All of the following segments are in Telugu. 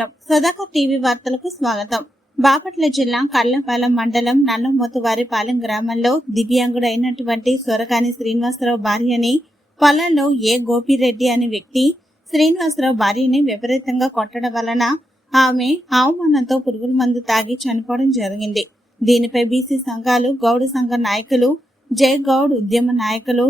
నమస్కారం. సుధాకర్ టీవీ వార్తలకు స్వాగతం. బాపట్ల జిల్లా కర్లపాలెం మండలం నల్లమోతువారిపాలెం గ్రామంలో దివ్యాంగుడు అయినటువంటి సొరకాని శ్రీనివాసరావు భార్యని పొలంలో ఏ గోపిరెడ్డి అనే వ్యక్తి శ్రీనివాసరావు భార్యని విపరీతంగా కొట్టడం వలన ఆమె అవమానంతో పురుగుల మందు తాగి చనిపోవడం జరిగింది. దీనిపై బీసీ సంఘాలు గౌడ సంఘ నాయకులు జై గౌడ్ ఉద్యమ నాయకులు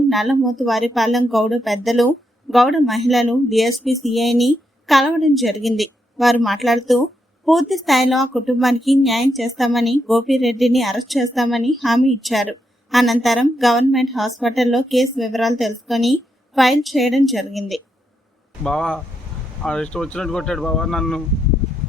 నల్లమోతువారిపాలెం గౌడ పెద్దలు గౌడ మహిళలు డిఎస్పీ సిఐని కలవడం జరిగింది. వారు మాట్లాడుతూ పూర్తి స్థాయిలో ఆ కుటుంబానికి న్యాయం చేస్తామని గోపిరెడ్డిని అరెస్ట్ చేస్తామని హామీ ఇచ్చారు. అనంతరం గవర్నమెంట్ హాస్పిటల్లో కేసు వివరాలు తెలుసుకొని ఫైల్ చేయడం జరిగింది. బావా అరెస్ట్ వచ్చినట్టు కొట్టాడు బావా నన్ను.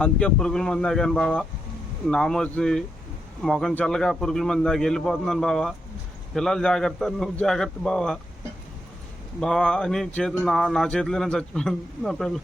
అందుకే పురుగుల మంది తాగాను బావా. నామోసి ముఖం చల్లగా పురుగుల మంది తాగి వెళ్ళిపోతున్నాను బావా. పిల్లలు జాగ్రత్త నువ్వు జాగ్రత్త బావా. బావా అని చేతులు నా నా చేతిలోనే చచ్చిపోయింది నా పిల్ల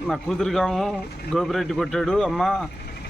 నా కూతురిగాము గోపిరెడ్డి కొట్టాడు. అమ్మ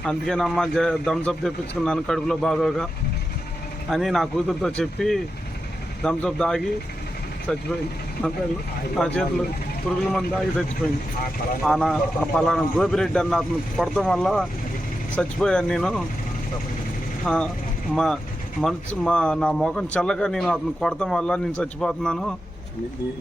అందుకేనమ్మా జ థమ్సప్ తెప్పించుకున్నాను కడుపులో బాగోగా అని నా కూతురుతో చెప్పి థమ్సప్ తాగి చచ్చిపోయింది. నా చేతిలో పురుగుల మంది తాగి చచ్చిపోయింది. ఆ పలానా గోపిరెడ్డి అన్న అతను కొడతాం వల్ల చచ్చిపోయాను నేను. మా మనసు మా నా ముఖం చల్లగా నేను అతను కొడతాం వల్ల నేను చచ్చిపోతున్నాను.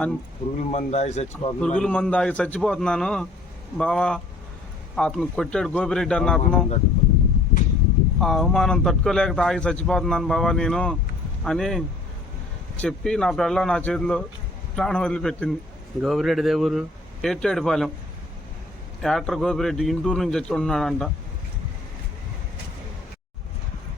అన్- పురుగుల మంది తాగి చచ్చిపోతుంది పురుగుల మంది తాగి చచ్చిపోతున్నాను. బావా అతను కొట్టాడు గోపిరెడ్డి అన్న అతను. ఆ అవమానం తట్టుకోలేక తాగి చచ్చిపోతున్నాను బావా నేను అని చెప్పి నా పిల్ల నా చేతిలో ప్రాణం వదిలిపెట్టింది. గోపిరెడ్డి దేవురు ఏటేడుపాలెం. యాటర్ గోపిరెడ్డి ఇంటూరు నుంచి వచ్చి ఉంటున్నాడంట.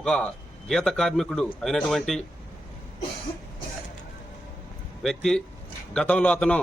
ఒక గీత కార్మికుడు అయినటువంటి వ్యక్తి గతంలో అతను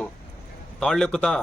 తాళ్ళెక్కుతా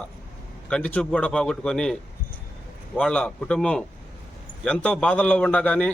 కంటి చూపు కూడా పోగొట్టుకొని వాళ్ళ కుటుంబం ఎంతో బాధల్లో ఉండగాని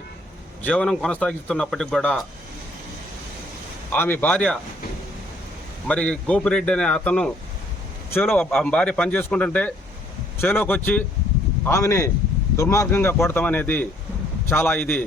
జీవనం కొనసాగిస్తున్నప్పటికి కూడా ఆమె భార్య మరి గోపిరెడ్డి అనే అతను చేలో ఆమె భార్య పని చేసుకుంటుంటే చేలోకి వచ్చి ఆమెని దుర్మార్గంగా కొడతాం అనేది చాలా ఇది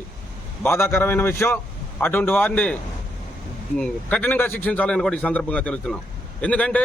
బాధాకరమైన విషయం. అటువంటి వారిని కఠినంగా శిక్షించాలని కూడా ఈ సందర్భంగా తెలుస్తున్నాం. ఎందుకంటే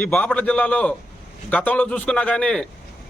ఈ బాపట్ల జిల్లాలో గతంలో చూసుకున్నా కానీ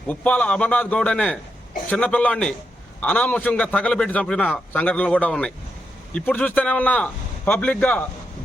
ఉప్పాల అమర్నాథ్ గౌడ్ అనే చిన్నపిల్లాడిని అనామోషంగా తగలబెట్టి చంపిన సంఘటనలు కూడా ఉన్నాయి. ఇప్పుడు చూస్తేనేమన్నా పబ్లిక్గా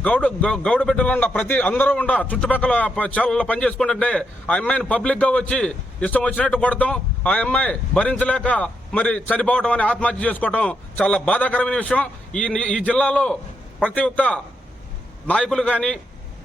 గౌడ గౌ- గౌడ బిడ్డలు ఉన్న ప్రతి అందరూ ఉండ చుట్టుపక్కల ప- చేలలో పని చేసుకుంటుంటే ఆ అమ్మాయిని పబ్లిక్గా వచ్చి ఇష్టం వచ్చినట్టు కొడతాం. ఆ అమ్మాయి భరించలేక మరి చనిపోవడం అని ఆత్మహత్య చేసుకోవడం చాలా బాధాకరమైన విషయం. ఈ ఈ జిల్లాలో ప్రతి ఒక్క నాయకులు కానీ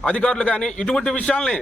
అధికారులు కానీ ఇటువంటి విషయాల్ని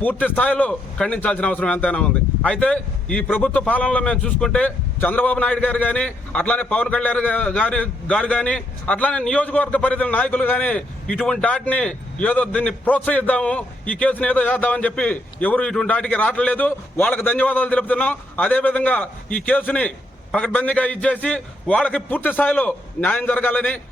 పూర్తి స్థాయిలో ఖండించాల్సిన అవసరం ఎంతైనా ఉంది. అయితే ఈ ప్రభుత్వ పాలనలో మేము చూసుకుంటే చంద్రబాబు నాయుడు గారు కానీ అట్లానే పవన్ కళ్యాణ్ గారి గారు కానీ అట్లానే నియోజకవర్గ పరిధిల నాయకులు కానీ ఇటువంటి వాటిని ఏదో దీన్ని ప్రోత్సహిద్దాము ఈ కేసుని ఏదో చేద్దామని చెప్పి ఎవరు ఇటువంటి వాటికి రావట్లేదు. వాళ్ళకి ధన్యవాదాలు తెలుపుతున్నాం. అదేవిధంగా ఈ కేసుని పకడ్బందీగా ఇచ్చేసి వాళ్ళకి పూర్తి స్థాయిలో న్యాయం జరగాలని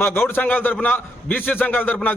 మా గౌడ్ సంఘాల తరపున బీసీ సంఘాల తరపున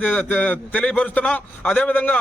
తెలియపరుస్తున్నాం. అదేవిధంగా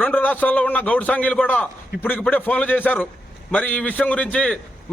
రెండు రాష్ట్రాల్లో ఉన్న గౌడ్ సంఘీలు కూడా ఇప్పటికిప్పుడే ఫోన్లు చేశారు. మరి ఈ విషయం గురించి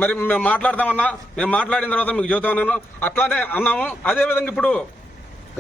మరి మేము మాట్లాడతామన్నా మేము మాట్లాడిన తర్వాత మీకు చెబుతామన్నాను అట్లానే అన్నాము. అదేవిధంగా ఇప్పుడు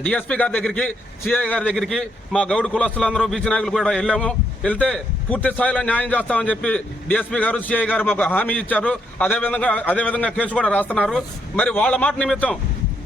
డిఎస్పీ గారి దగ్గరికి సిఐ గారి దగ్గరికి మా గౌడ్ కులస్తులందరూ బీసీ నాయకులు కూడా వెళ్ళాము. వెళ్తే పూర్తి స్థాయిలో న్యాయం చేస్తామని చెప్పి డిఎస్పీ గారు సిఐ గారు మాకు హామీ ఇచ్చారు. అదేవిధంగా అదేవిధంగా కేసు కూడా రాస్తున్నారు. మరి వాళ్ళ మాట నిమిత్తం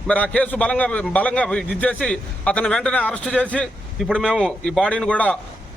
మరి ఆ కేసు బలంగా బలంగా ఇచ్చేసి అతను వెంటనే అరెస్ట్ చేసి ఇప్పుడు మేము ఈ బాడీని కూడా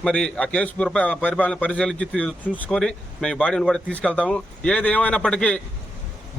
మరి ఆ కేసు పరిపాలన పరిశీలించి చూసుకొని మేము ఈ బాడీని కూడా తీసుకెళ్తాము. ఏది ఏమైనప్పటికీ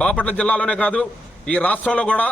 బాపట్ల జిల్లాలోనే కాదు ఈ రాష్ట్రంలో కూడా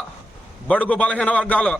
బడుగు బలహీన వర్గాలు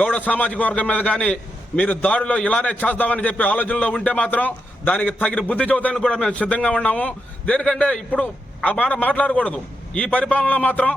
గౌడ సామాజిక వర్గం మీద కానీ మీరు దాడిలో ఇలానే చేస్తామని చెప్పి ఆలోచనలో ఉంటే మాత్రం దానికి తగిన బుద్ధి చదువుతానికి కూడా మేము సిద్ధంగా ఉన్నాము. దేనికంటే ఇప్పుడు ఆ మాట మాట్లాడకూడదు. ఈ పరిపాలనలో మాత్రం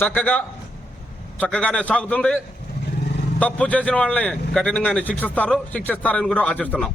చక్కగా చక్కగానే సాగుతుంది. తప్పు చేసిన వాళ్ళని కఠినంగానే శిక్షిస్తారు. శిక్షిస్తారని కూడా ఆశిస్తున్నాం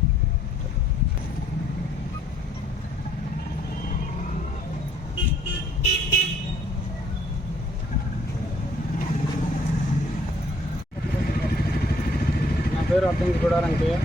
నా పేరు అర్థం కూడా రంకయ్య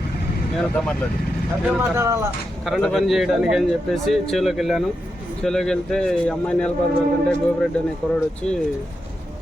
నేను కరెంట్ పని చేయడానికి అని చెప్పేసి చేలోకి వెళ్ళాను. చేలోకి వెళ్తే ఈ అమ్మాయి నిలబడి పెడుతుంటే గోపిరెడ్డి అనే కుర్రాడు వచ్చి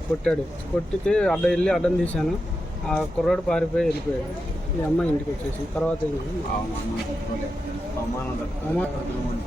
కొట్టాడు. కొట్టితే అడ్డ వెళ్ళి అడ్డం తీశాను. ఆ కుర్రాడు పారిపోయి వెళ్ళిపోయాడు. ఈ అమ్మాయి ఇంటికి వచ్చేసి. తర్వాత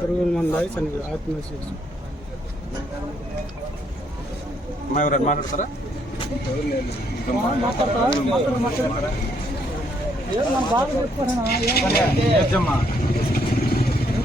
పురుగుల మంది చనిపోయి ఆత్మహత్య చేసి మాట్లాడతారా?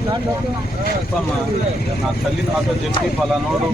చెప్పమ్మా. నా తల్లి నాతో చెప్పి పలానోడు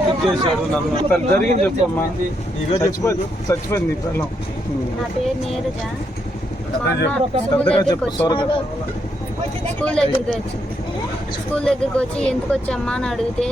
చెప్పి చేశాడు నన్ను తల్లి జరిగింది చెప్పమ్మా. చచ్చిపోయింది చచ్చిపోయింది నీ పిల్లం నా పేరు నీరజ. పెద్దగా దగ్గరికి చెప్పు త్వరగా. వచ్చి స్కూల్ దగ్గరికి వచ్చి స్కూల్ దగ్గరికి వచ్చి ఎందుకు వచ్చామ్మా? అని అడిగితే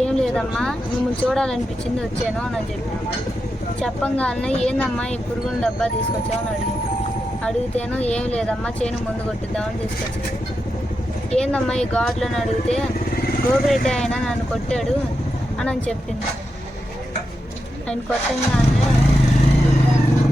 ఏం లేదమ్మా మిమ్మల్ని చూడాలనిపించింది వచ్చాను అని చెప్పి. చెప్పంగానే ఏందమ్మా ఈ పురుగుల డబ్బా తీసుకొచ్చావు అని అడిగింది. అడిగితేను ఏం లేదమ్మా చేను ముందు కొట్టిద్దామని తీసుకొచ్చింది ఏందమ్మా ఈ గాడ్లను అడిగితే గోపిరెడ్డి ఆయన నన్ను కొట్టాడు అని అని చెప్పింది. ఆయన కొట్టంగానే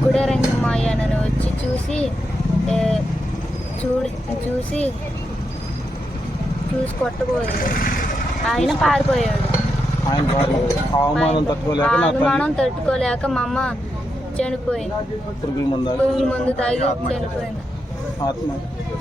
గుడరంగమ్మాయి అని వచ్చి చూసి చూడి చూసి చూసి కొట్టబోయాడు. ఆయన పారిపోయాడు. అవమానం తట్టుకోలేక మా అమ్మ చనిపోయింది. పురుగుల మందు తాగి చనిపోయింది. ఆత్మ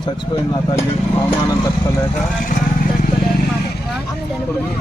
చచ్చిపోయింది నా తల్లి అవమానం తట్టుకోలేక తట్టుకోలేక